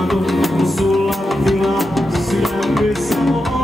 Madonna, sulla villa si è pensato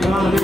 Yeah.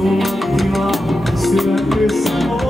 Sou still se é pressão